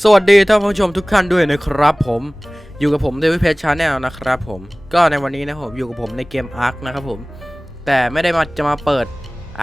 สวัสดีท่านผู้ชมทุกท่านด้วยนะครับผมอยู่กับผมเดวิดเพชชาแนลนะครับผมก็ในวันนี้นะผมอยู่กับผมในเกม Ark นะครับผมแต่ไม่ได้มาจะมาเปิด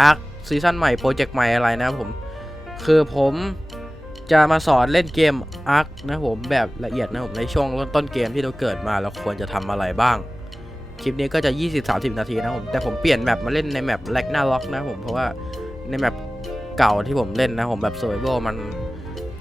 Ark ซีซั่นใหม่โปรเจกต์ใหม่อะไรนะครับผมคือผมจะมาสอนเล่นเกม Ark นะครับผมแบบละเอียดนะผมในช่วงเริ่มต้นเกมที่เราเกิดมาเราควรจะทำอะไรบ้าง คลิปนี้ก็จะ 20-30 นาทีนะผมแต่ผมเปลี่ยนแมปมาเล่นในแมปแลกหน้าล็อกนะผมเพราะว่าในแมปเก่าที่ผมเล่นนะผมแบบ Survival มัน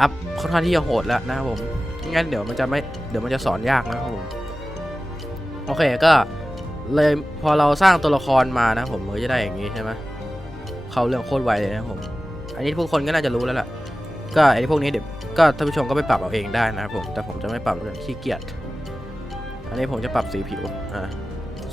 อัพค่อนข้างที่จะโหดแล้วนะครับผมงั้นเดี๋ยวมันจะไม่เดี๋ยวมันจะสอนยากนะครับผมโอเคก็เลยพอเราสร้างตัวละครมานะผมมันจะได้อย่างนี้ใช่ไหมเขาเรื่องโคตรไวเลยนะผม อันนี้ทุกคนก็น่าจะรู้แล้วล่ะ ก็ไอ้พวกนี้เดี๋ยวก็ท่านผู้ชมก็ไปปรับเอาเองได้นะครับผมแต่ผมจะไม่ปรับเรื่องขี้เกียจอันนี้ผมจะปรับสีผิวอ่า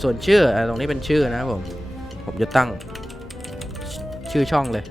ส่วนชื่ออตรงนี้เป็นชื่อนะครับผม ผมจะตั้งชชื่อช่องเลย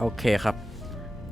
โอเคครับ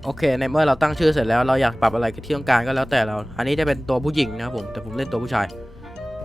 โอเค ในเมื่อเราตั้งชื่อเสร็จแล้วเราอยากปรับอะไรที่ต้องการก็แล้วแต่เรา อันนี้จะเป็นตัวผู้หญิงนะครับผมแต่ผมเล่นตัวผู้ชาย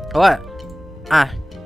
เพราะว่าอะ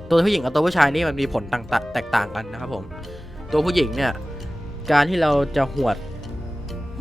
ตัวผู้หญิงกับตัวผู้ชายนี่มันมีผลต่างๆแตกต่างกันนะครับผม ตัวผู้หญิงเนี่ยการที่เราจะหวด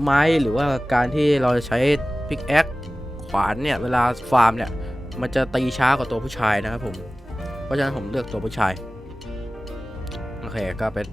ไม้หรือว่าการที่เราจะใช้พิกแอคขวานเนี่ยเวลาฟาร์มเนี่ยมันจะตีช้ากว่าตัวผู้ชายนะครับผม เพราะฉะนั้นผมเลือกตัวผู้ชาย โอเคก็เป็น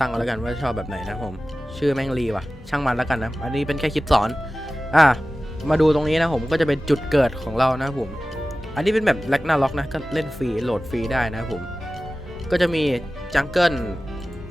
ตั้งเอาแล้วกันว่าชอบแบบไหนนะผม ชื่อแม่งรีว่ะ ช่างมันแล้วกันนะ อันนี้เป็นแค่คลิปสอน อะ มาดูตรงนี้นะผมก็จะเป็นจุดเกิดของเรานะผม อันนี้เป็นแบบแล็กนาล็อกนะ ก็เล่นฟรีโหลดฟรีได้นะผม ก็จะมีจังเกิล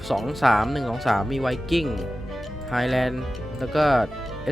สองสามหนึ่งสองสามมีไวกิ้งไฮแลนด์แล้วก็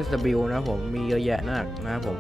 SW นะผม มีเยอะแยะมากนะผม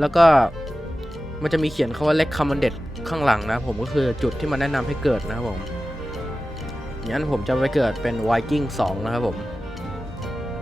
แล้วก็มันจะมีเขียนคาว่า recommended ข้างหลังนะผมก็คือจุดที่มันแนะนำให้เกิดนะผม งั้นผมจะไปเกิดเป็น Viking 2นะครับผม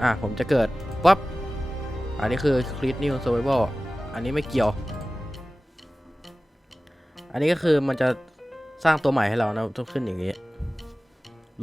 อะผมจะเกิดปั๊บ อันนี้คือ Create New Survival อันนี้ไม่เกี่ยว อันนี้ก็คือมันจะสร้างตัวใหม่ให้เรานะต้องขึ้นอย่างนี้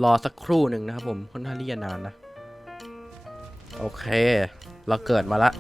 รอสักครู่หนึ่งนะครับผมค่อนข้างที่จะนานนะ โอเค เราเกิดมาละ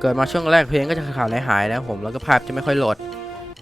เกิดมาช่วงแรกเพลงก็จะขาดหายๆนะผมแล้วก็ภาพจะไม่ค่อยโหลด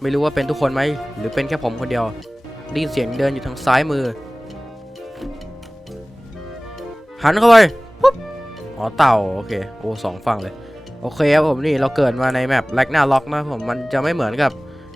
ไม่รู้ว่าเป็นทุกคนไหมหรือเป็นแค่ผมคนเดียว ได้ยินเสียงเดินอยู่ทางซ้ายมือ หันเข้าไปปุ๊บอ๋อเต่าโอเคโอ้สองฝั่งเลย โอเคครับผมนี่เราเกิดมาในแมปแลกหน้าล็อกนะผมมันจะไม่เหมือนกับ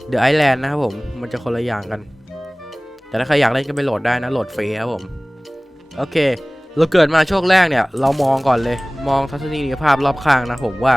เดอะไอแลนด์นะครับผมมันจะคนละอย่างกัน แต่ถ้าใครอยากเล่นก็ไปโหลดได้นะโหลดฟรีครับผมโอเค เราเกิดมาช่วงแรกเนี่ย เรามองก่อนเลย มองทัศนียภาพรอบข้างนะผมว่า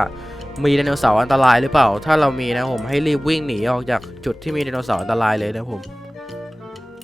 มีไดโนเสาร์อันตรายหรือเปล่า ถ้าเรามีนะผมให้รีบวิ่งหนีออกจากจุดที่มีไดโนเสาร์อันตรายเลยนะผม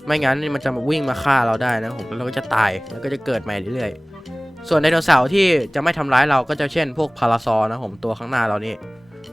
ไม่งั้นมันจะมาวิ่งมาฆ่าเราได้นะผมแล้วเราก็จะตายแล้วก็จะเกิดใหม่เรื่อยๆ ส่วนไดโนเสาร์ที่จะไม่ทำร้ายเราก็จะเช่น พวกพาราซอนะผมตัวข้างหน้าเรานี่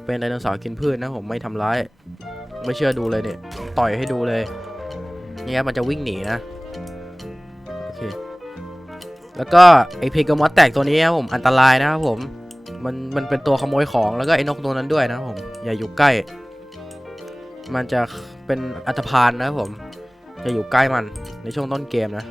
เป็นไดโนเสาร์กินพืชนะผมไม่ทำร้าย ไม่เชื่อดูเลยเนี่ยต่อยให้ดูเลยเนี่ยมันจะวิ่งหนีนะโอเคแล้วก็ไอเพกามอสแตกตัวนี้นะผมอันตรายนะครับผมมันมันเป็นตัวขโมยของแล้วก็ไอ้นกตัวนั้นด้วยนะผมอย่าอยู่ใกล้ มันจะเป็นอันธพาลนะครับผม จะอยู่ใกล้มันในช่วงต้นเกมนะ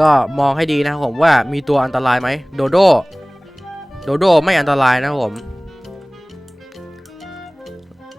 ก็มองให้ดีนะผมว่ามีตัวอันตรายไหมโดโดโดโดไม่อันตรายนะผม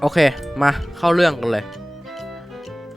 โอเคมาเข้าเรื่องกันเลย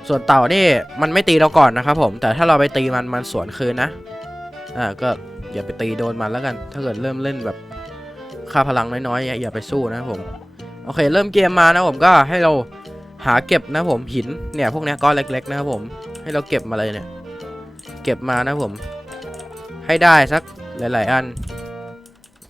ส่วนเต่านี่มันไม่ตีเราก่อนนะครับผม แต่ถ้าเราไปตีมันมันสวนคืนนะอ่าก็อย่าไปตีโดนมันแล้วกัน ถ้าเกิดเริ่มเล่นแบบค่าพลังน้อยๆอย่าไปสู้นะผม โอเค เริ่มเกมมานะผมก็ให้เราาเก็บนะผมหินเนี่ยพวกนี้ก้อนเล็ก ๆ นะครับผม ให้เราเก็บมาเลยเนี่ย เก็บมานะผม ให้ได้สักหลาย ๆ อัน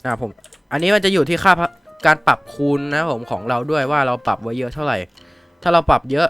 อ่าผม อันนี้มันจะอยู่ที่ค่าการปรับคูณนะผมของเราด้วยว่าเราปรับไว้เยอะเท่าไหร่ ถ้าเราปรับเยอะ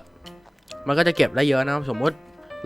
มันก็จะเก็บได้เยอะนะครับสมมุติ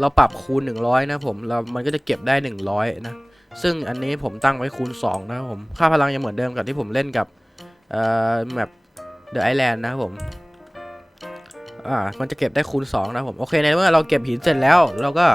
เราปรับคูณ 100 นะผมเรามันก็จะเก็บได้ 100 นะ ซึ่งอันนี้ผมตั้งไว้คูณ 2 นะครับผม ค่าพลังยังเหมือนเดิมกับที่ผมเล่นกับเอ่อแมปเดอะไอแลนด์นะครับผม อ่ามันจะเก็บได้คูณ2นะผมโอเคในเมื่อเราเก็บหินเสร็จแล้ว เราก็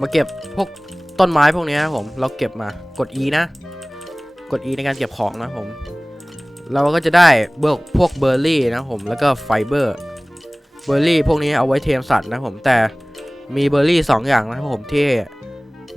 มาเก็บพวกต้นไม้พวกนี้นะครับผมเราเก็บมากด E นะ กด E ในการเก็บของนะผม เราก็จะได้เบิกพวกเบอร์รี่นะผมแล้วก็ไฟเบอร์เบอร์รี่พวกนี้เอาไว้เทมสัตว์นะผมแต่มีเบอร์รี่สองอย่างนะผมที่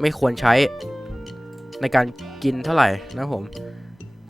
ไม่ควรใช้ในการกินเท่าไหร่นะผม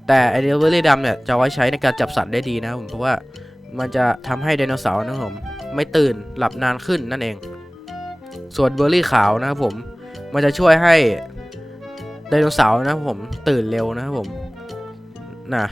แต่ไอเดลเบอร์รี่ดำเนี่ยจะไว้ใช้ในการจับสัตว์ได้ดีนะผมเพราะว่า มันจะทำให้ไดโนเสาร์นะครับผมไม่ตื่นหลับนานขึ้นนั่นเอง ส่วนเบอร์รี่ขาวนะครับผมมันจะช่วยให้ไดโนเสาร์นะครับผมตื่นเร็วนะครับผมนะ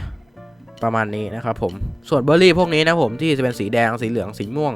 ประมาณนี้นะครับผมส่วนเบอร์รี่พวกนี้นะผมที่จะเป็นสีแดงสีเหลืองสีม่วง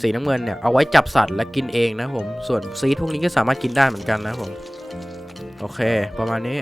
สีน้ำเงินเนี่ยเอาไว้จับสัตว์และกินเองนะผมส่วนซีดพวกนี้ก็สามารถกินได้เหมือนกันนะผมโอเค ประมาณนี้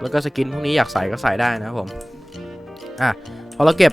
แล้วก็สกินพวกนี้อยากใส่ก็ใส่ได้นะครับผมอะพอเราเก็บ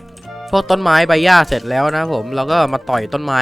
พวกต้นไม้ใบหญ้าเสร็จแล้วนะผมเราก็มาต่อยต้นไม้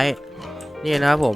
นี่นะครับผม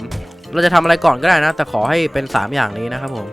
เราจะทำอะไรก่อนก็ได้นะ แต่ขอให้เป็น 3 อย่างนี้นะครับผม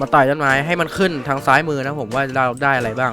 มาต่อยต้นไม้ให้มันขึ้นทางซ้ายมือนะผมว่าเราได้อะไรบ้าง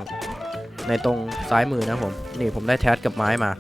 ในตรงซ้ายมือนะผมนี่ผมได้แทสกับไม้มา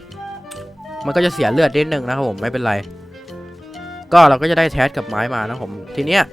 มันก็จะเสียเลือดนิดนึงนะครับผมไม่เป็นไร ก็เราก็จะได้แทสกับไม้มานะผมทีเนี้ย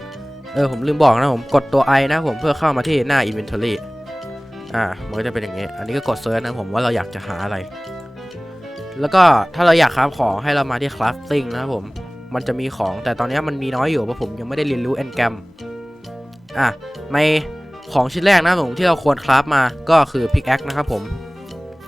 เออผมลืมบอกนะผมกดตัว i นะผมเพื่อเข้ามาที่หน้า inventory อ่ามันก็จะเป็นอย่างนี้ อันนี้ก็กดเซิร์ชนะผมว่าเราอยากจะหาอะไร แล้วก็ถ้าเราอยากคราฟของให้เรามาที่ crafting นะครับผมมันจะมีของแต่ตอนนี้มันมีน้อยอยู่เพราะผมยังไม่ได้เรียนรู้ engram อะในของชิ้นแรกนะผมที่เราควรคราฟมาก็คือ pickaxe นะครับผม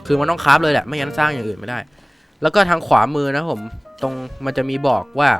คือมันต้องคราฟเลยแหละไม่งั้นสร้างอย่างอื่นไม่ได้ แล้วก็ทางขวามือนะผมตรงมันจะมีบอกว่า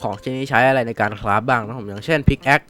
ของชิ้นนี้ใช้อะไรในการคราฟบ้างนะผมอย่างเช่น pickaxe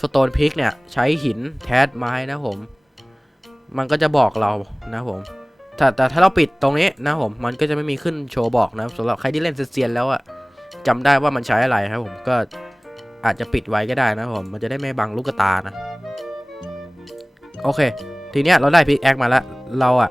stone pick เนี่ยใช้หินแทสไม้นะผม มันก็จะบอกเรานะผม แต่แต่ถ้าเราปิดตรงนี้นะผมมันก็จะไม่มีขึ้นโชว์บอกนะสำหรับใครที่เล่นเซียนแล้วอะจำได้ว่ามันใช้อะไรครับผมก็อาจจะปิดไว้ก็ได้นะผมมันจะได้ไม่บังลูกตานะ โอเค ทีเนี้ยเราได้พิกแอคมาแล้วเราอะ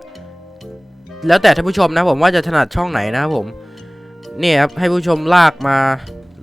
แล้วแต่ท่านผู้ชมนะผมว่าจะถนัดช่องไหนนะครับผมเนี่ยครับให้ผู้ชมลากมา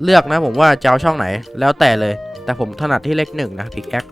เลือกนะผมว่าจะเอาช่องไหน แล้วแต่เลย แต่ผมถนัดที่เลขหนึ่งนะพิกแอค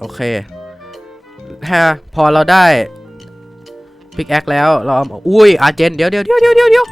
โอเคถ้าพอเราได้ พิกแอคแล้วเราอุ้ยอาเจนเดี๋ยวเดี๋ยวเดี๋ยวเดี๋ยวเดี๋ยวเดี๋ยว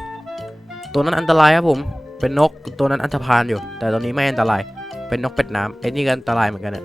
ตัวนั้นอันตรายครับผมเป็นนกตัวนั้นอันธพาลอยู่ แต่ตัวนี้ไม่อันตราย เป็นนกเป็ดน้ำไอ้นี่ก็อันตรายเหมือนกันเนี่ย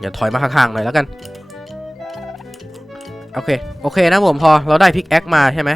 อย่าถอยมาข้างๆหน่อยแล้วกันโอเคโอเคนะผมพอเราได้พิกแอคมาใช่ไหม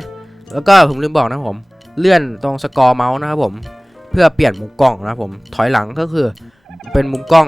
แล้วก็ผมลืมบอกนะผมเลื่อนตรงสกอร์เมาส์นะครับผมเพื่อเปลี่ยนมุมกล้องนะครับผมถอยหลังก็คือเป็นมุมกล้อง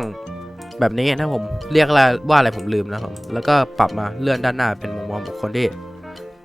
แบบนี้นะผมเรียกอะไรว่าอะไรผมลืมนะผมแล้วก็ปรับมาเลื่อนด้านหน้าเป็นมุมมองบุคคลที่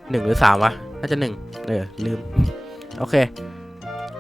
หนึ่งหรือสามวะน่าจะหนึ่งเออลืมโอเค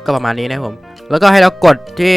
ก็ประมาณนี้นะผม แล้วก็ให้เรากดที่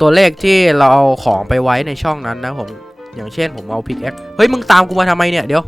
ตัวเลขที่เราเอาของไปไว้ในช่องนั้นนะผมอย่างเช่นผมเอาพิกแอคเฮ้ยมึงตามกูมาทำไมเนี่ยเดี๋ยว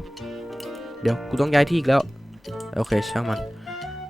เดี๋ยวกูต้องย้ายที่อีกแล้วโอเคช่างมัน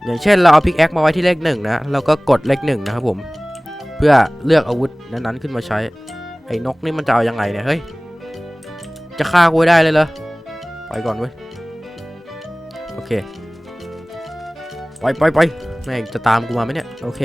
อย่างเช่นเราเอาพิกแอคมาไว้ที่เลขหนึ่งนะแล้วก็กดเลขหนึ่งนะครับผมเพื่อเลือกอาวุธนั้นๆขึ้นมาใช้ ไอ้นกนี่มันจะเอายังไงเนี่ยเฮ้ยจะฆ่ากูได้เลยเหรอไปก่อนเว้ยโอเคไปไปไปแม่งจะตามกูมาไหมเนี่ยโอเค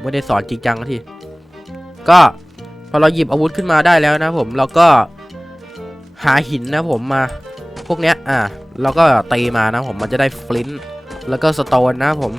ไม่ได้สอนจริงจังทีก็พอเราหยิบอาวุธขึ้นมาได้แล้วนะผมเราก็หาหินนะผมมาพวกเนี้ยอะเราก็ตีมานะผมมันจะได้ฟลินต์แล้วก็สโตนนะผม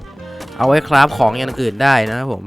เอาไว้คราฟของอย่างอื่นได้นะผม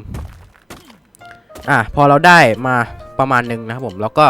อะพอเราได้มา ประมาณหนึ่งนะครับผมแล้วก็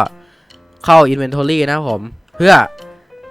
เข้า Inventory นะครับผม เพื่อ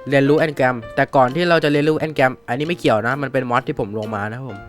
เรียนรู้ Engram แต่ก่อนที่เราจะเรียนรู้ Engram อันนี้ไม่เกี่ยวนะ มันเป็นมอดที่ผมลงมานะครับผม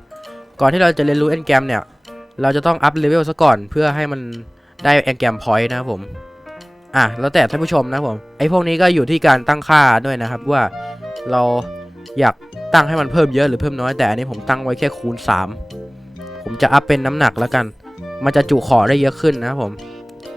ก่อนที่เราจะเรียนรู้ Engram เนี่ย เราจะต้องอัพเลเวลซะก่อนเพื่อให้มันได้ Engram Point นะครับผมอะแล้วแต่ท่านผู้ชมนะครับผมไอ้พวกนี้ก็อยู่ที่การตั้งค่าด้วยนะครับว่าเราอยากตั้งให้มันเพิ่มเยอะหรือเพิ่มน้อยแต่อันนี้ผมตั้งไว้แค่คูณ 3 ผมจะอัพเป็นน้ำหนักแล้วกัน มันจะจุขอได้เยอะขึ้นนะครับผม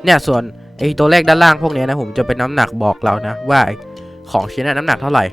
เนี่ยส่วนไอตัวเลขด้านล่างพวกนี้นะผมจะเป็นน้ำหนักบอกเรานะ ว่าของชิ้นนั้นน้ำหนักเท่าไหร่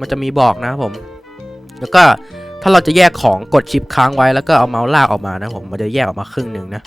มันจะมีบอกนะผม แล้วก็ถ้าเราจะแยกของกดชิปค้างไว้แล้วก็เอาเมาส์ลากออกมานะผมมันจะแยกออกมาครึ่งหนึ่งนะ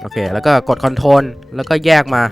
โอเค แล้วก็กดคอนโทรลแล้วก็แยกมา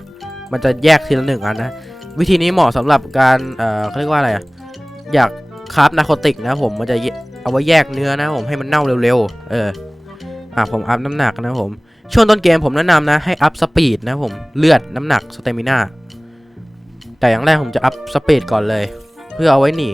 มันจะแยกทีละหนึ่งอันนะ วิธีนี้เหมาะสำหรับการเอ่อเขาเรียกว่าอะไรอะอยากคราฟนาโคติกนะผมมันจะเอาไว้แยกเนื้อนะผมให้มันเน่าเร็วๆเอออะผมอัพน้ำหนักนะผม ช่วงต้นเกมผมแนะนำนะให้อัพสปีดนะผมเลือดน้ำหนักสเตมิน่าแต่อย่างแรกผมจะอัพสปีดก่อนเลย เพื่อเอาไว้หนี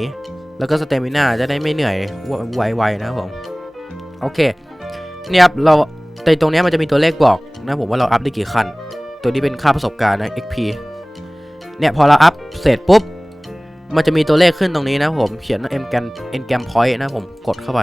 แล้วก็สเตมิน่าจะได้ไม่เหนื่อยไวๆนะผมโอเคเนี่ยครับเราแต่ตรงนี้มันจะมีตัวเลขบอกนะผมว่าเราอัพได้กี่ขั้นตัวนี้เป็นค่าประสบการณ์นะ XP เนี่ยพอเราอัพเสร็จปุ๊บ มันจะมีตัวเลขขึ้นตรงนี้นะผม เขียนว่า M แกน N แกม point นะผมกดเข้าไป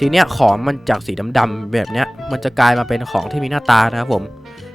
ทีเนี้ยของมันจากสีดำๆแบบเนี้ยมันจะกลายมาเป็นของที่มีหน้าตานะครับผม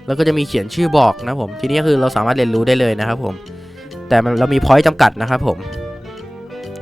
แล้วก็จะมีเขียนชื่อบอกนะผม ทีนี้คือเราสามารถเรียนรู้ได้เลยนะครับผม แต่มันเรามีพอยต์จำกัดนะครับผม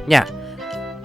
เนี่ย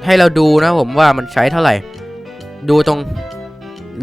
ให้เราดูนะผมว่ามันใช้เท่าไหร่ ดูตรง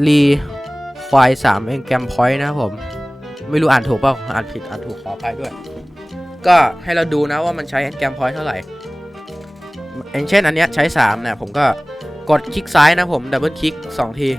รีควายสามเองแกมพอยต์นะครับผม ไม่รู้อ่านถูกเปล่าอ่านผิดอ่านถูกขออภัยด้วย ก็ให้เราดูนะว่ามันใช้เอนแกมพอยต์เท่าไหร่อย่างเช่นอันเนี้ยใช้3เนี่ยผมก็ กดคลิกซ้ายนะผมดับเบิลคลิก2ที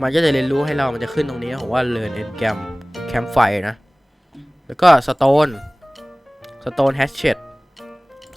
มันก็จะเรียนรู้ให้เรามันจะขึ้นตรงนี้ผมว่าเรียนเอนแกมแคมไฟนะ แล้วก็สโตนสโตนแฮชเชต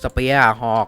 สเปียร์ฮอก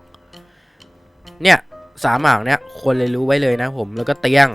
เนี่ยสามอย่างเนี้ยควรเรียนรู้ไว้เลยนะผมแล้วก็เตียง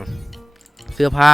เสื้อผ้า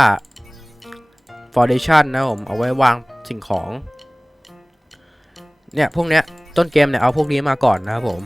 ฟอ u เดชันนะผมเอาไว้วางสิ่งของ เนี่ยพวกเนี้ยต้นเกมเนี่ยเอาพวกนี้มาก่อนนะครับผม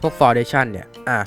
พวก foundation เนี่ย อะ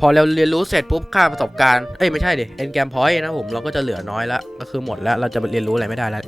พอเราเรียนรู้เสร็จปุ๊บค่าประสบการณ์เอ้ยไม่ใช่ดิ end game point นะผมเราก็จะเหลือน้อยละก็คือหมดแล้วเราจะเรียนรู้อะไรไม่ได้แล้ว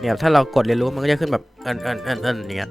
เนี่ยถ้าเรากดเรียนรู้มันก็จะขึ้นแบบเอินเอินเอินเอินอย่างเงี้ย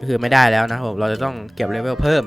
ก็คือไม่ได้แล้วนะผมเราจะต้องเก็บเลเวลเพิ่ม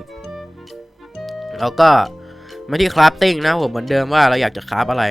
แล้วก็มาที่ crafting นะผมเหมือนเดิมว่าเราอยากจะคราฟอะไร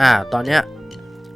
อ่าตอนเนี้ย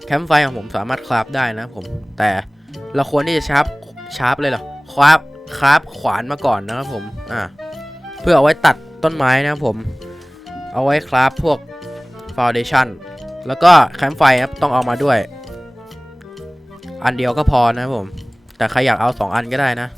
แคมป์ไฟของผมสามารถคราฟได้นะผมแต่เราควรที่จะชาร์ปชาร์ปเลยเหรอคราฟคราฟขวานมาก่อนนะครับผมอ่าเพื่อเอาไว้ตัด ต้นไม้นะครับผม เอาไว้คราฟพวกฟ u วเดชั่นแล้วก็แคมไฟครับต้องเอามาด้วย อันเดียวก็พอนะครับผม แต่ใครอยากเอาสองอันก็ได้นะ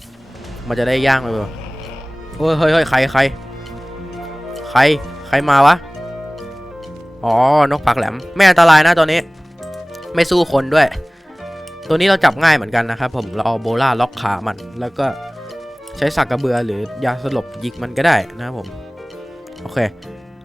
มันจะได้ย่างเลยเฮ้ยเฮ้ยเฮ้ยใครใครใครใครมาวะ อ๋อ นกปากแหลม ไม่อันตรายนะตัวนี้ ไม่สู้คนด้วย ตัวนี้เราจับง่ายเหมือนกันนะครับ ผมเราเอาโบล่าล็อกขามัน แล้วก็ใช้สักกระเบือหรือยาสลบยิงมันก็ได้นะครับผม โอเค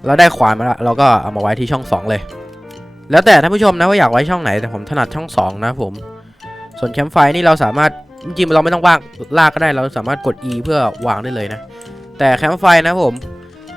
เราได้ขวานมาแล้วเราก็เอามาไว้ที่ช่อง 2 เลย แล้วแต่ท่านผู้ชมนะว่าอยากไว้ช่องไหนแต่ผมถนัดช่อง 2 นะผม ส่วนแคมป์ไฟนี่เราสามารถจริงๆเราไม่ต้องวางลากก็ได้เราสามารถกด E เพื่อวางได้เลยนะ แต่แคมป์ไฟนะผม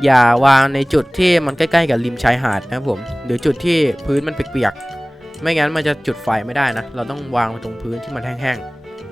อย่าวางในจุดที่มันใกล้ๆกับริมชายหาดนะผมหรือจุดที่พื้นมันเปียกๆไม่งั้นมันจะจุดไฟไม่ได้นะ เราต้องวางไว้ตรงพื้นที่มันแห้ง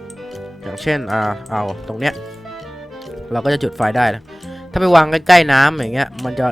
ๆอย่างเช่นอ่าเอาตรงเนี้ยเราก็จะจุดไฟได้นะ ถ้าไปวางใกล้ๆน้ำอย่างเงี้ย มันจะ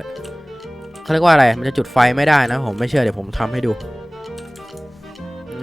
เขาเรียกว่าอะไร มันจะจุดไฟไม่ได้นะ ผมไม่เชื่อเดี๋ยวผมทำให้ดู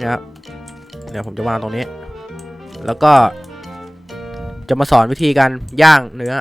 นะครับเดี๋ยวผมจะวางตรงนี้ แล้วก็ จะมาสอนวิธีการย่างเนื้อ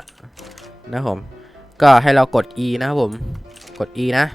นะผม ก็ให้เรากด E นะครับผม กด E นะ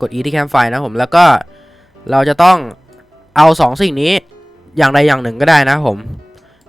กด E ที่แคมไฟนะผม แล้วก็เราจะต้องเอาสองสิ่งนี้อย่างใดอย่างหนึ่งก็ได้นะผม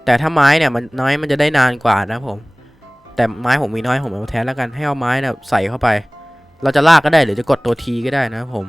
แต่ถ้าไม้เนี่ยมันน้อยมันจะได้นานกว่านะผม แต่ไม้ผมมีน้อยผมเอาแทนแล้วกันให้เอาไม้นี่ยใส่เข้าไป เราจะลากก็ได้หรือจะกดตัว T ก็ได้นะครับผม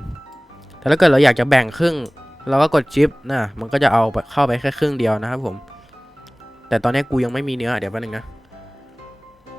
แต่ถ้าเกิดเราอยากจะแบ่งครึ่ง เราก็กดชิปนะมันก็จะเอาเข้าไปแค่ครึ่งเดียวนะครับผม แต่ตอนนี้กูยังไม่มีเนื้อเดี๋ยวแป๊บนึงนะ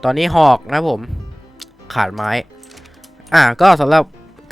ตอนนี้หอกนะผม ขาดไม้ อ่าก็สำหรับ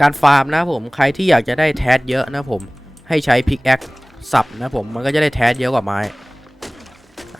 การฟาร์มนะผมใครที่อยากจะได้แทสเยอะนะผมให้ใช้พิกแอคสับนะผมมันก็จะได้แทสเยอะกว่าไม้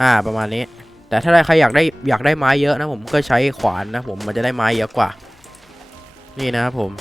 อ่าประมาณนี้ แต่ถ้าใครอยากได้อยากได้ไม้เยอะนะผมก็ใช้ขวานนะผมมันจะได้ไม้เยอะกว่า นี่นะครับผม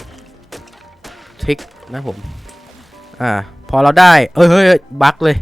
ทริกนะผม อ่า พอเราได้เอ้ยเฮ้ยบั๊กเลย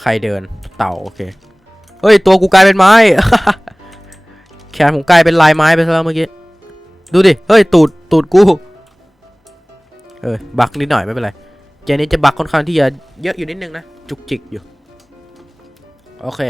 ใครเดินเต่าโอเคเฮ้ยตัวกูกลายเป็นไม้ แขนผมกลายเป็นลายไม้ไปซะแล้วเมื่อกี้ ดูดิ เฮ้ยตูดตูดกู เออบักนิดหน่อยไม่เป็นไรเกมนี้จะบักค่อนข้างที่จะเยอะอยู่นิดนึงนะ จุกจิกอยู่ โอเค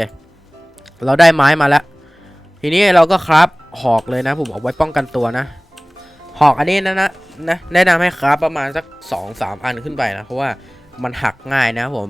เราได้ไม้มาแล้ว ทีนี้เราก็ครับหอกเลยนะผมเอาไว้ป้องกันตัวนะ หอกอันนี้นะนะนะแนะนำให้ครับประมาณสักสองสามอันขึ้นไปนะเพราะว่ามันหักง่ายนะผม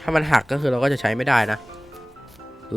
ถ้ามันหักก็คือเราก็จะใช้ไม่ได้นะ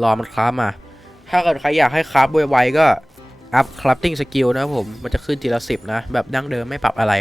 รอมันคราฟมา ถ้าเกิดใครอยากให้คราฟไวๆก็อัพคราฟติ้งสกิลนะผม มันจะขึ้นทีละสิบนะ แบบดั้งเดิมไม่ปรับอะไร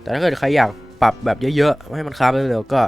แต่ถ้าเกิดใครอยากปรับแบบเยอะๆ ให้มันคราฟเร็วๆก็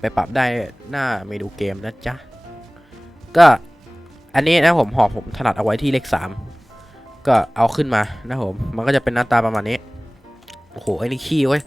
ไปปรับได้หน้าเมนูเกมนะจ๊ะ ก็อันนี้นะผมหอบผมถนัดเอาไว้ที่เลขสามก็เอาขึ้นมานะผมมันก็จะเป็นหน้าตาประมาณนี้โอ้โหไอ้นี่ขี้เว้ย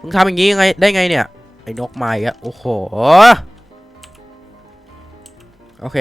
มึงทำอย่างงี้ยังไงได้ไงเนี่ยไอ้นกไม้อะโอ้โหโอเค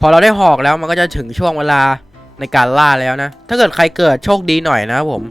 พอเราได้หอกแล้วมันก็จะถึงช่วงเวลาในการล่าแล้วนะ ถ้าเกิดใครเกิดโชคดีหน่อยนะผม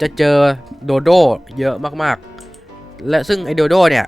จะเจอโดโดเยอะมากๆ และซึ่งไอโดโดเนี่ย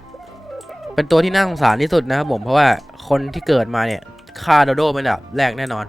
เป็นตัวที่น่าสงสารที่สุดนะครับผมเพราะว่าคนที่เกิดมาเนี่ย ฆ่าโดโดเป็นแบบแรกแน่นอน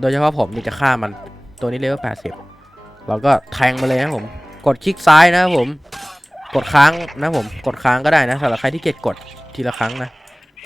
โดยเฉพาะผมนี่จะฆ่ามันตัวนี้เลเวล80 เราก็แทงมาเลยนะผม กดคลิกซ้ายนะครับผม กดค้างนะผม กดค้างก็ได้นะสำหรับใครที่เกียจกดทีละครั้งนะ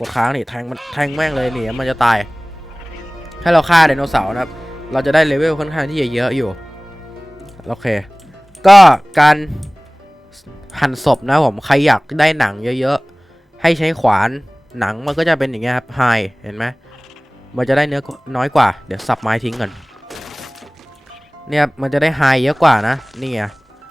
กดค้างนี่แทงมันแทงแม่งเลยนี่มันจะตาย ถ้าเราฆ่าไดโนเสาร์นะครับ เราจะได้เลเวลค่อนข้างที่จะเยอะอยู่ โอเค ก็การหั่นศพนะผม ใครอยากได้หนังเยอะๆ ให้ใช้ขวาน หนังมันก็จะเป็นอย่างเงี้ยครับไฮเห็นไหมมันจะได้เนื้อน้อยกว่า เดี๋ยวสับไม้ทิ้งก่อนเนี่ยมันจะได้ไฮเยอะกว่านะนี่ไง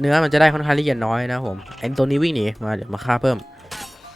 เนื้อมันจะได้ค่อนข้างละเอียดน้อยนะผมไอ้ตัวนี้วิ่งหนีมาเดี๋ยวมาฆ่าเพิ่ม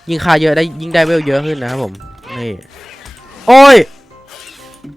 ยิ่งฆ่าเยอะได้ยิ่งได้เวลเยอะขึ้นนะครับผมนี่โอ้ย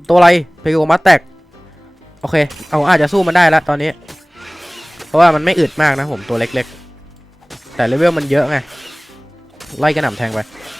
ตัวอะไรเพโกมัสแตกโอเค เอาอาจจะสู้มันได้แล้วตอนนี้ เพราะว่ามันไม่อึดมากนะผมตัวเล็กๆ แต่เลเวลมันเยอะไง ไล่กระหน่ำแทงไป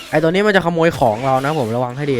ไอตัวนี้มันจะขโมยของเรานะผมระวังให้ดี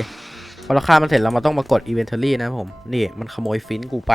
พอเราฆ่ามันเสร็จเรามาต้องมากด inventory นะผม นี่มันขโมยฟินกูไป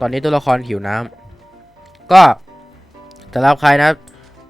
ตอนนี้ตัวละครหิวน้ำก็สำหรับใครนะ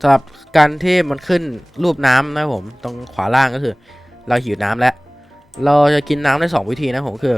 สำหรับการที่มันขึ้นรูปน้ำนะผมตรงขวาล่างก็คือ เราหิวน้ำแล้ว เราจะกินน้ำได้สองวิธีนะผมคือ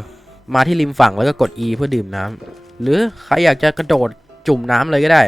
มาที่ริมฝั่งแล้วก็กด E เพื่อดื่มน้ำหรือใครอยากจะกระโดดจุ่มน้ำเลยก็ได้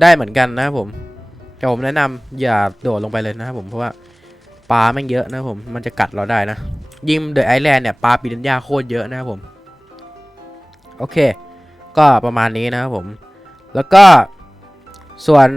ได้เหมือนกันนะครับผม แต่ผมแนะนำอย่าโดดลงไปเลยนะครับผมเพราะว่าปลาแม่งเยอะนะครับผมมันจะกัดเราได้นะ ยิ่งเดอะไอแลนด์เนี่ยปลาปีนัญญาโคตรเยอะนะครับผม โอเค ก็ประมาณนี้นะครับผม แล้วก็ส่วน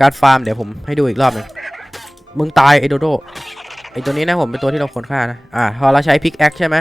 การฟาร์มเดี๋ยวผมให้ดูอีกรอบหนึงมึงตายไอโดโดไอตัวนี้นะผมเป็นตัวที่เราควรฆ่านะอ่าพอเราใช้พิกแอคใช่ไหม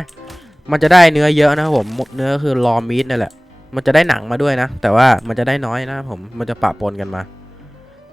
มันจะได้เนื้อเยอะนะครับผมเนื้อคือรอมีดนั่นแหละมันจะได้หนังมาด้วยนะ แต่ว่ามันจะได้น้อยนะครับผมมันจะปะปนกันมา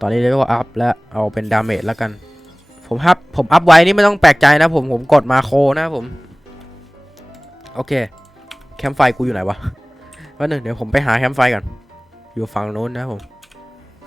ตอนนี้เรียกว่าอัพแล้วเอาเป็นดาเมจแล้วกัน ผมอัพผมอัพไว้นี่ไม่ต้องแปลกใจนะผมผมกดมาโคนะผม โอเค แคมไฟกูอยู่ไหนวะวันหนึ่งเดี๋ยวผมไปหาแคมไฟก่อน อยู่ฝั่งโน้นนะผม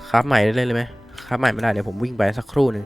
ครับใหม่ได้เลยไหมครับใหม่ไม่ได้เดี๋ยวผมวิ่งไปสักครู่หนึ่ง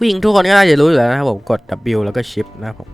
วิ่งทุกคนก็น่าจะรู้อยู่แล้วนะครับผมกด W แล้วก็ Shift นะครับผม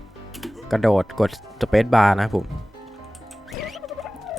กระโดดกด Space Bar นะครับผม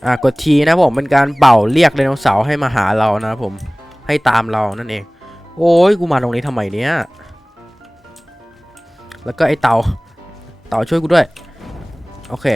อ่ากดทีนะผมเป็นการเป่าเรียกไดโนเสาร์ให้มาหาเรานะครับผมให้ตามเรานั่นเอง โอ้ยกูมาตรงนี้ทำไมเนี้ยแล้วก็ไอเต่าเต่าช่วยกูด้วย โอเค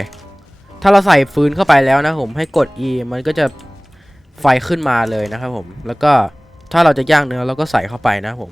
ถ้าเราใส่ฟืนเข้าไปแล้วนะผมให้กด E มันก็จะไฟขึ้นมาเลยนะครับผม แล้วก็ถ้าเราจะย่างเนื้อเราก็ใส่เข้าไปนะผม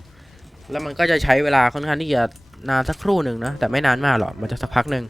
แล้วมันก็จะใช้เวลาค่อนข้างที่จะนานสักครู่หนึ่งนะ แต่ไม่นานมากหรอก มันจะสักพักหนึ่ง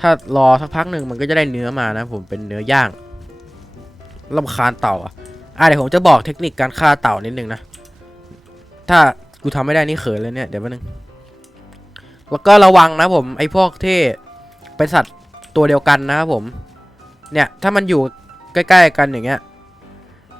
ถ้ารอสักพักหนึ่งมันก็จะได้เนื้อมานะผมเป็นเนื้อย่างลำคาญเต่าอะอะเดี๋ยวผมจะบอกเทคนิคการฆ่าเต่านิดนึงนะ ถ้ากูทำไม่ได้นี่เขินเลยเนี่ยเดี๋ยวแป๊บนึง แล้วก็ระวังนะผมไอ้พวกที่เป็นสัตว์ตัวเดียวกันนะครับผม เนี่ยถ้ามันอยู่ใกล้ๆกันอย่างเงี้ย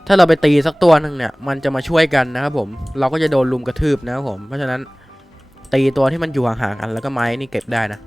ถ้าเราไปตีสักตัวหนึ่งเนี่ย มันจะมาช่วยกันนะครับผม เราก็จะโดนลุมกระทืบนะครับผม เพราะฉะนั้นตีตัวที่มันอยู่ห่างๆกันแล้วก็ไม้นี่เก็บได้นะ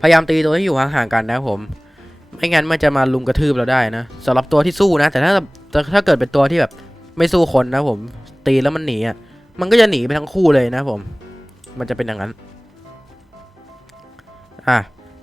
พยายามตีตัวที่อยู่ห่างๆกันนะผม ไม่งั้นมันจะมาลุมกระทืบเราได้นะสำหรับตัวที่สู้นะ แต่ถ้าถ้าเกิดเป็นตัวที่แบบไม่สู้คนนะผม ตีแล้วมันหนีอะมันก็จะหนีไปทั้งคู่เลยนะผม มันจะเป็นอย่างนั้น อะ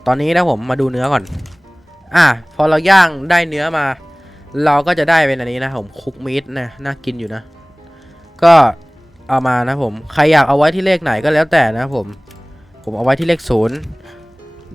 ตอนนี้นะผมมาดูเนื้อก่อน อะ พอเราย่างได้เนื้อมา เราก็จะได้เป็นอันนี้นะผมคุกมิดนะ น่ากินอยู่นะ ก็เอามานะผม ใครอยากเอาไว้ที่เลขไหนก็แล้วแต่นะผม ผมเอาไว้ที่เลขศูนย์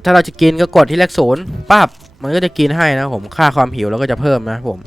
ถ้าเราจะกินก็กดที่เลขศูนย์ปั๊บมันก็จะกินให้นะผมค่าความหิวเราก็จะเพิ่มนะผม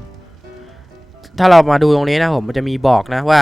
ถ้าเรามาดูตรงนี้นะผมมันจะมีบอกนะว่า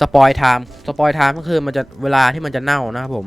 สปอยไทม์สปอยไทม์ก็คือมันจะเวลาที่มันจะเน่านะครับผม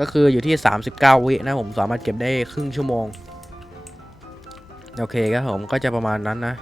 ก็คืออยู่ที่ 39 วินะผมสามารถเก็บได้ครึ่งชั่วโมง โอเคครับผมก็จะประมาณนั้นนะ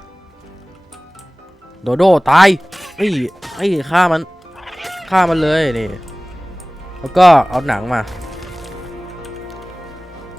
โดโดตายไอ้ไอ้ฆ่ามันฆ่ามันเลยนี่ แล้วก็เอาหนังมา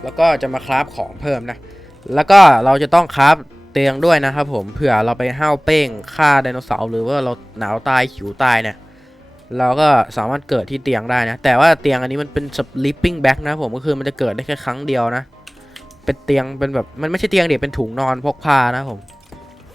แล้วก็จะมาคราฟของเพิ่มนะ แล้วก็เราจะต้องคราฟเตียงด้วยนะครับผมเผื่อเราไปห้าวเป้งฆ่าไดโนเสาร์หรือว่าเราหนาวตายหิวตายเนี่ยเราก็สามารถเกิดที่เตียงได้นะ แต่ว่าเตียงอันนี้มันเป็น sleeping bag นะผมก็คือมันจะเกิดได้แค่ครั้งเดียวนะ เป็นเตียงเป็นแบบมันไม่ใช่เตียงเดี๋ยวเป็นถุงนอนพกพานะผม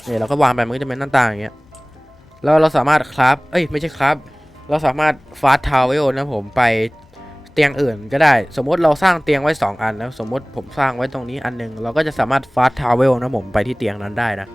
เนี่ยเราก็วางไปมันก็จะเป็นหน้าต่างอย่างเงี้ยแล้วเราสามารถคราฟเอ้ยไม่ใช่คราฟเราสามารถฟาสทาวเวลนะผมไป เตียงอื่นก็ได้ สมมติเราสร้างเตียงไว้ 2 อันนะสมมติผมสร้างไว้ตรงนี้อันหนึง เราก็จะสามารถฟาสทาวเวลนะผมไปที่เตียงนั้นได้นะ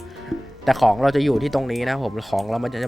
แต่ของเราจะอยู่ที่ตรงนี้นะผมของเรามันจะ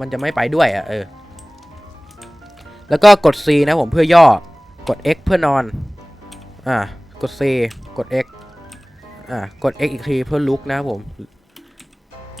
มันจะไม่ไปด้วยอะเออแล้วก็กด C นะผมเพื่อย่อกด X เพื่อนอน อ่ากด C กด X อ่ากด X อีกทีเพื่อลุกนะผม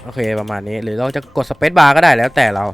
โอเคประมาณนี้ หรือเราจะกด Space Bar ก็ได้แล้วแต่เรา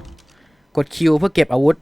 กด Q เพื่อเก็บอาวุธ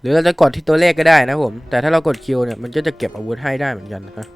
หรือเราจะกดที่ตัวเลขก็ได้นะผม แต่ถ้าเรากด Q เนี่ยมันก็จะเก็บอาวุธให้ได้เหมือนกันนะ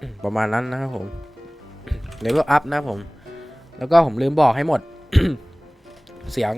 อืมประมาณนั้นนะครับผมเลเวลอัพนะผม แล้วก็ผมลืมบอกให้หมด เสียง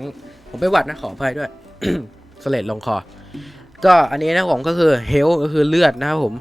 ผมไปหวัดนะขออภัยด้วยสเลดลงคอ ก็อันนี้นะผมก็คือเฮลก็คือเลือดนะครับผม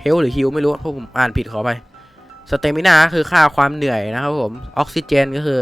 เฮลหรือฮิวไม่รู้เพราะผมอ่านผิดขอไปสเตมินาคือค่าความเหนื่อยนะครับผมออกซิเจนก็คือ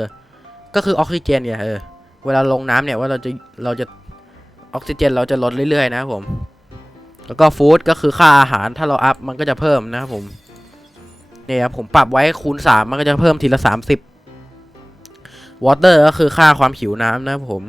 ก็คือออกซิเจนเนี่ยเออเวลาลงน้ำเนี่ยว่าเราจะเราจะ ออกซิเจนเราจะลดเรื่อยๆนะครับผม แล้วก็ฟู้ดก็คือค่าอาหารถ้าเราอัพมันก็จะเพิ่มนะครับผมเนี่ยครับผมปรับไว้คูณสามมันก็จะเพิ่มทีละสามสิบวอเตอร์ก็คือค่าความหิวน้ำนะครับผม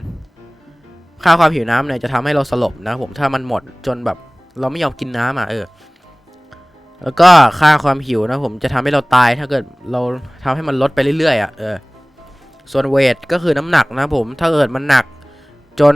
ค่าความหิวน้ำเนี่ยจะทำให้เราสลบนะครับผมถ้ามันหมดจนแบบเราไม่ยอมกินน้ำอะเออ แล้วก็ค่าความหิวนะผมจะทำให้เราตายถ้าเกิดเราทำให้มันลดไปเรื่อยๆอะเออ ส่วนเวทก็คือน้ำหนักนะผม ถ้าเกิดมันหนักจน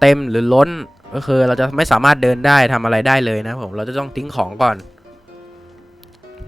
เต็มหรือล้นก็คือเราจะไม่สามารถเดินได้ทำอะไรได้เลยนะผมเราจะต้องทิ้งของก่อน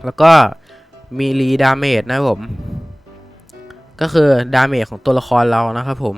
แล้วก็มีรีดาเมจนะผม ก็คือดาเมจของตัวละครเรานะครับผม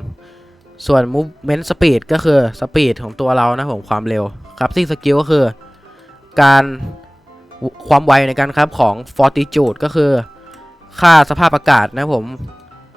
ส่วน movement speed ก็คือ speed ของตัวเรานะผมความเร็วครับซิ่งสกิลก็คือ การความไวในการครับของ fortitude ก็คือ ค่าสภาพอากาศนะผม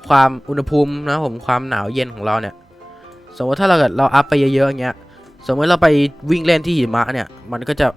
ความอุณหภูมินะผมความหนาวเย็นของเราเนี่ย สมมติถ้าเราเกิดเราอัพไปเยอะๆอย่างเงี้ย สมมติเราไปวิ่งเล่นที่หิมะเนี่ย มันก็จะ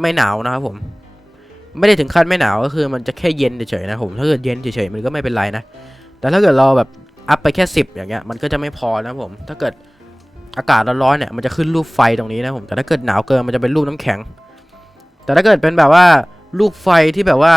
ไม่หนาวนะครับผม ไม่ได้ถึงขั้นไม่หนาวก็คือมันจะแค่เย็นเฉยๆนะผม ถ้าเกิดเย็นเฉยๆมันก็ไม่เป็นไรนะ แต่ถ้าเกิดเราแบบอัพไปแค่สิบอย่างเงี้ย มันก็จะไม่พอนะผม ถ้าเกิดอากาศร้อนๆเนี่ย มันจะขึ้นรูปไฟตรงนี้นะผม แต่ถ้าเกิดหนาวเกินมันจะเป็นรูปน้ำแข็ง แต่ถ้าเกิดเป็นแบบว่าลูกไฟที่แบบว่า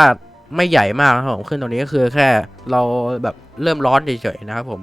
ไม่ใหญ่มากนะครับผม ขึ้นตรงนี้ก็คือแค่เราแบบเริ่มร้อนเฉยๆนะครับผม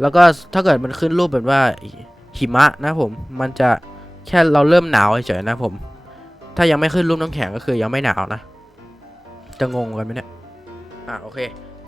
แล้วก็ถ้าเกิดมันขึ้นรูปแบบว่าหิมะนะผม มันจะแค่เราเริ่มหนาวเฉยๆนะผม ถ้ายังไม่ขึ้นรูปน้ำแข็งก็คือยังไม่หนาวนะ จะงงกันไหมเนี่ย อะโอเค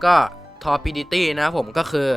ก็ torpidity นะผมก็คือ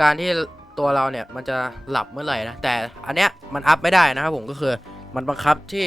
การที่ตัวเราเนี่ยมันจะหลับเมื่อไหร่นะ แต่อันเนี้ยมันอัพไม่ได้นะครับผมก็คือมันบังคับที่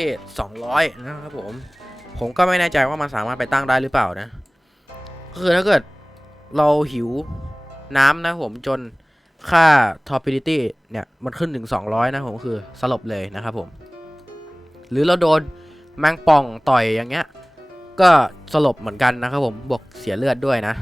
200 นะครับผม ผมก็ไม่แน่ใจว่ามันสามารถไปตั้งได้หรือเปล่านะ ก็คือถ้าเกิดเราหิว น้ำนะผมจนค่า torpidity เนี่ย มันขึ้นถึง 200 นะผมคือสลบเลยนะครับผม หรือเราโดนแมงป่องต่อยอย่างเงี้ย ก็สลบเหมือนกันนะครับผมบวกเสียเลือดด้วยนะ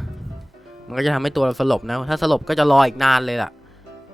มันก็จะทำให้ตัวเราสลบนะ ถ้าสลบก็จะรออีกนานเลยล่ะ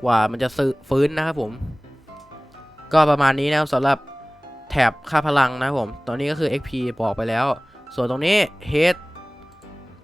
กว่ามันจะฟื้นนะครับผม ก็ประมาณนี้นะสำหรับแถบค่าพลังนะครับผม ตอนนี้ก็คือ XP บอกไปแล้ว ส่วนตรงนี้ Head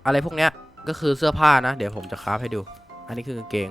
อะไรพวกเนี้ยก็คือเสื้อผ้านะ เดี๋ยวผมจะคราฟให้ดู อันนี้คือกางเกง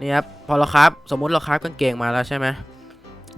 นี่ครับ พอเราคราฟสมมุติเราคราฟกางเกงมาแล้วใช่ไหม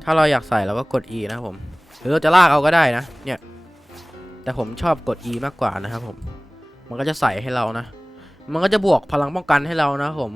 ถ้าเราอยากใส่เราก็กด E นะครับผม หรือเราจะลากเอาก็ได้นะ เนี่ย แต่ผมชอบกด E มากกว่านะครับผม มันก็จะใส่ให้เรานะ มันก็จะบวกพลังป้องกันให้เรานะผม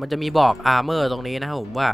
มันจะมีบอกอาร์เมอร์ตรงนี้นะครับผมว่า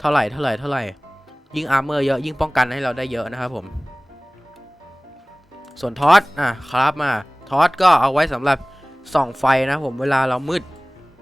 เท่าไหร่เท่าไหร่เท่าไหร่ ยิ่งอาร์เมอร์เยอะยิ่งป้องกันให้เราได้เยอะนะครับผมส่วนทอสอะครับมาทอสก็เอาไว้สำหรับ ส่องไฟนะผมเวลาเรามืด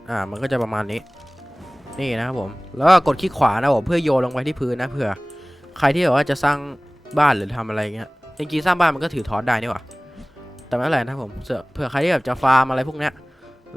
อ่า มันก็จะประมาณนี้ นี่นะครับผม แล้วก็กดคลิกขวานะผมเพื่อโยนลงไปที่พื้นนะเผื่อ ใครที่แบบว่าจะสร้างบ้านหรือทำอะไรเงี้ยจริงๆสร้างบ้านมันก็ถือทอสได้นี่หว่าแต่ไม่เป็นไรนะผมเผื่อใครที่แบบจะฟาร์มอะไรพวกเนี้ย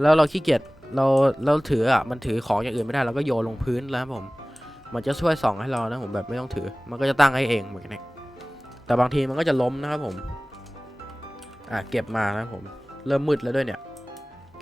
แล้วเราขี้เกียจเราเราถืออะมันถือของอย่างอื่นไม่ได้เราก็โยนลงพื้นแล้วผม มันจะช่วยส่องให้เรานะผมแบบไม่ต้องถือ มันก็จะตั้งให้เองเหมือนกันแต่บางทีมันก็จะล้มนะครับผม อะเก็บมานะผม เริ่มมืดแล้วด้วยเนี่ย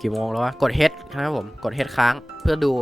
กี่โมงแล้ววะ กด H นะครับผม กด H ค้างเพื่อดู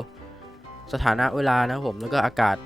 สถานะเวลานะครับผม แล้วก็อากาศ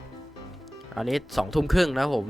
อันนี้สองทุ่มครึ่งนะครับผม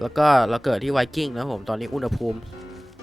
แล้วก็เราเกิดที่ไวกิ้งนะครับผม ตอนนี้อุณหภูมิ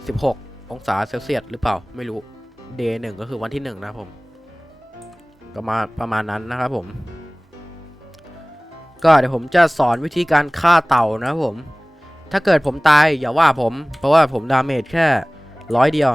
16 องศาเซลเซียสหรือเปล่า ไม่รู้ เดย์หนึ่งก็คือวันที่หนึ่งนะครับผม ประมาณประมาณนั้นนะครับผม ก็เดี๋ยวผมจะสอนวิธีการฆ่าเต่านะครับผม ถ้าเกิดผมตายอย่าว่าผม เพราะว่าผมดาเมจแค่ร้อยเดียว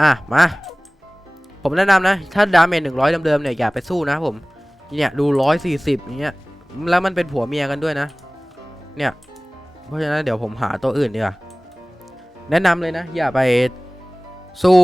อะ มา ผมแนะนำนะ ถ้าดาเมจหนึ่งร้อยเดิมๆเนี่ยอย่าไปสู้นะผมเนี่ยดูร้อยสี่สิบอย่างเงี้ยแล้วมันเป็นผัวเมียกันด้วยนะ เนี่ย เพราะฉะนั้นเดี๋ยวผมหาตัวอื่นดีกว่าแนะนำเลยนะ อย่าไปสู้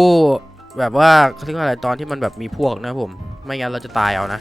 แบบว่าเขาเรียกว่าอะไรตอนที่มันแบบมีพวกนะผม ไม่งั้นเราจะตายเอานะ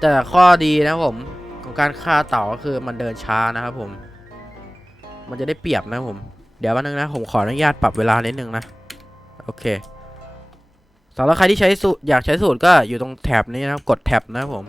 แต่ข้อดีนะผมของการฆ่าเต่าก็คือมันเดินช้านะครับผม มันจะได้เปรียบนะผม เดี๋ยววันนึงนะผมขออนุญาตปรับเวลานิดนึงนะ โอเค สำหรับใครที่ใช้สูตรอยากใช้สูตรก็อยู่ตรงแท็บนี้นะครับกดแท็บนะครับผม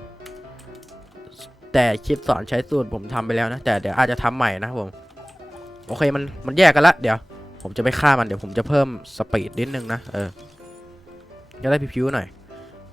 แต่คลิปสอนใช้สูตรผมทำไปแล้วนะ แต่เดี๋ยวอาจจะทำใหม่นะครับผม โอเคมันมันแยกกันละเดี๋ยว ผมจะไปฆ่ามันเดี๋ยวผมจะเพิ่มสปีดนิดนึงนะเออจะได้พิวๆหน่อย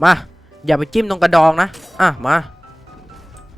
มา อย่าไปจิ้มตรงกระดองนะ อะมา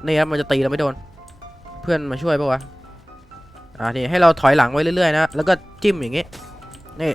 นี่ครับมันจะตีเราไม่โดน เพื่อนมาช่วยปะวะอ่านี่ให้เราถอยหลังไว้เรื่อยๆนะแล้วก็จิ้มอย่างงี้นี่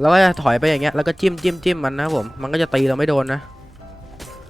แล้วก็จะถอยไปอย่างเงี้ยแล้วก็จิ้มจิ้มจิ้มมันนะผมมันก็จะตีเราไม่โดนนะ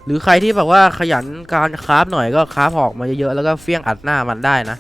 หรือใครที่แบบว่าขยันการคราฟหน่อยก็คราฟหอกมาเยอะๆแล้วก็เฟี้ยงอัดหน้ามันได้นะ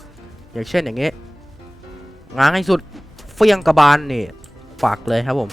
อย่างเช่นอย่างเงี้ง้างให้สุดเฟี้ยงกระบาลนี่ฝักเลยครับผม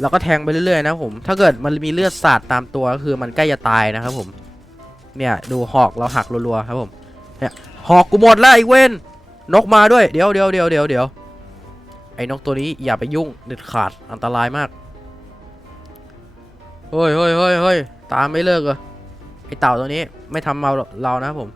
แล้วก็แทงไปเรื่อยๆนะผม ถ้าเกิดมันมีเลือดสาดตามตัวก็คือมันใกล้จะตายนะครับผม เนี่ยดูหอกเราหักรัวๆครับผม เนี่ยหอกกูหมดแล้วไอ้เว้นนกมาด้วยเดี๋ยวเดี๋ยวเดี๋ยวเดี๋ยวเดี๋ยว ไอ้นกตัวนี้อย่าไปยุ่งเด็ดขาดอันตรายมากเฮ้ยเฮ้ยเฮ้ยเฮ้ยตามไม่เลิกเลยไอ้เต่าตัวนี้ไม่ทำเราเรานะผม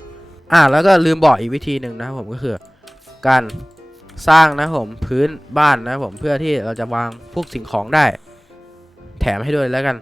อ่าแล้วก็ลืมบอกอีกวิธีหนึ่งนะผมก็คือ การสร้างนะผมพื้นบ้านนะผมเพื่อที่เราจะวางพวกสิ่งของได้ แถมให้ด้วยแล้วกัน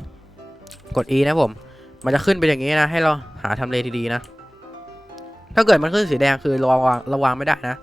กด E นะผม มันจะขึ้นเป็นอย่างนี้นะ ให้เราหาทำเลดีๆนะ ถ้าเกิดมันขึ้นสีแดงคือราวางราวางไม่ได้นะ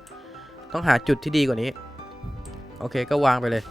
ต้องหาจุดที่ดีกว่านี้ โอเคก็วางไปเลย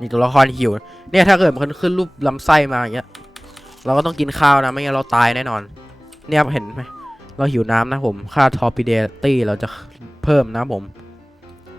นี่ตัวละครหิว เนี่ยถ้าเกิดมันขึ้นรูปลำไส้มาอย่างเงี้ย เราก็ต้องกินข้าวนะไม่งั้นเราตายแน่นอน เนี่ยเห็นไหมเราหิวน้ำนะผม ค่าทอร์ปิเดตี้เราจะเพิ่มนะผม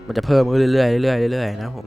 มันจะเพิ่มเรื่อยๆเรื่อยๆเรื่อยๆนะผม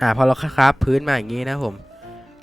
อ่าพอเราคราฟพื้นมาอย่างนี้นะผม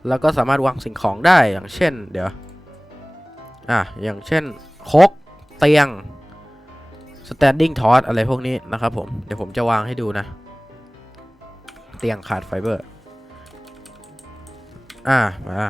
แล้วก็สามารถวางสิ่งของได้อย่างเช่น เดี๋ยว อะอย่างเช่นคกเตียง standing t o s อะไรพวกนี้นะครับผม เดี๋ยวผมจะวางให้ดูนะ เตียงขาดไฟเบอร์ อ่า มา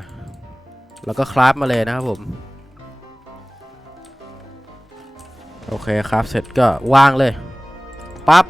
แล้วก็คราฟมาเลยนะครับผม โอเคครับเสร็จก็วางเลย ปั๊บ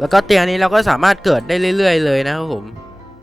แล้วก็เตียงนี้เราก็สามารถเกิดได้เรื่อย ๆ เลยนะครับผม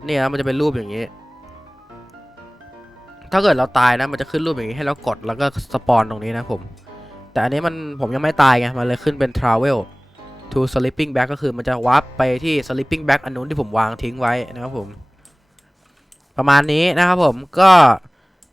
เนี่ยมันจะเป็นรูปอย่างนี้ ถ้าเกิดเราตายนะ มันจะขึ้นรูปอย่างนี้ให้เรากดแล้วก็สปอนตรงนี้นะผม แต่อันนี้มันผมยังไม่ตายไง มันเลยขึ้นเป็น travel to sleeping bag ก็คือมันจะวาร์ปไปที่ sleeping bag อันนู้นที่ผมวางทิ้งไว้นะครับผม ประมาณนี้นะครับผมก็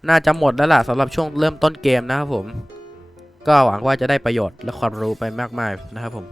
น่าจะหมดแล้วล่ะสำหรับช่วงเริ่มต้นเกมนะครับผม ก็หวังว่าจะได้ประโยชน์และความรู้ไปมากมายนะครับผม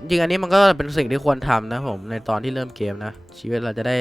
จริงอันนี้มันก็เป็นสิ่งที่ควรทำนะครับผมในตอนที่เริ่มเกมนะ ชีวิตเราจะได้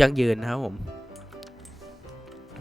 ยั่งยืนนะครับผม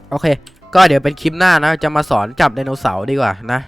โอเค ก็เดี๋ยวเป็นคลิปหน้านะ จะมาสอนจับไดโนเสาร์ดีกว่านะ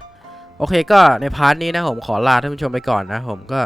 โอเคก็ในพาร์ทนี้นะผมขอลาท่านผู้ชมไปก่อนนะผมก็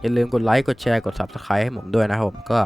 อย่าลืมกดไลค์กดแชร์กด subscribe ให้ผมด้วยนะผมก็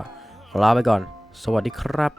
ขอลาไปก่อน สวัสดีครับ